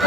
В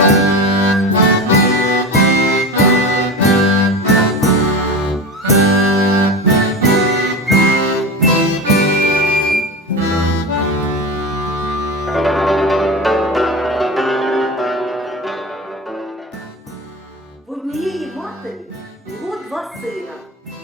однієї матері було два сина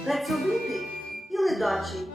працьовитий і ледачий.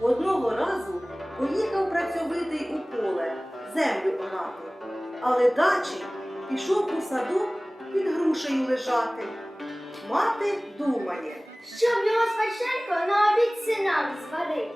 Одного разу поїхав працьовитий у поле землю орати, а ледачий пішов у садок під грушею лежати. Мати думає, Щоб його смачненько на обід синам зварити.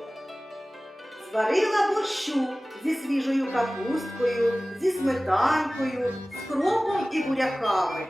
зварила борщу зі свіжою капусткою, зі сметанкою, з кропом і буряками.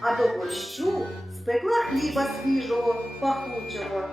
А до борщу спекла хліба свіжого, пахучого.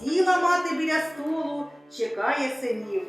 Сіла мати біля столу, чекає синів.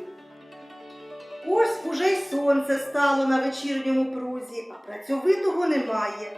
Ось уже й сонце стало на вечірньому прузі, а працьовитого немає.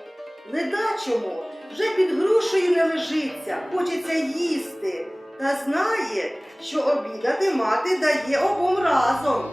Ледачому вже під грушею не лежиться, хочеться їсти, та знає, що обідати мати дає обом разом.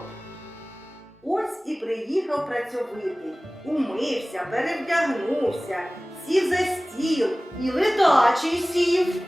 Ось і приїхав працьовитий, умився, перевдягнувся, сів за стіл і ледачий сів.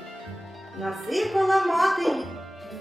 Насипала мати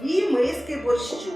дві миски борщу,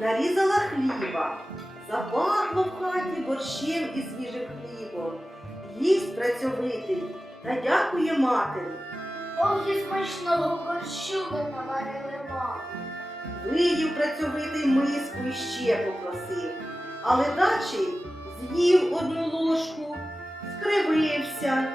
нарізала хліба, запахло в хаті борщем і свіжим хлібом. Їсть працьовитий та дякує матері. Ох, і смачного борщу ви наварили маму. Виїв працьовитий миску і ще попросив, а ледачий з'їв одну ложку, скривився,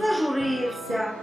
зажурився.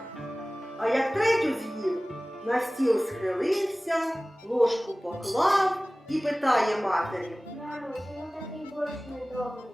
А як третю з'їв, на стіл схилився, ложку поклав і питає матері. Мамо, чому такий борщ недобрий?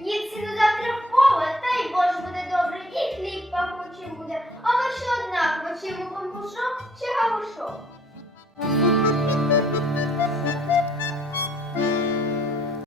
Їдці завтра в поле, та й борщ буде добрий, і хліб пахучим буде. А ви що однаково, чи йому пампушок, чи гавушок?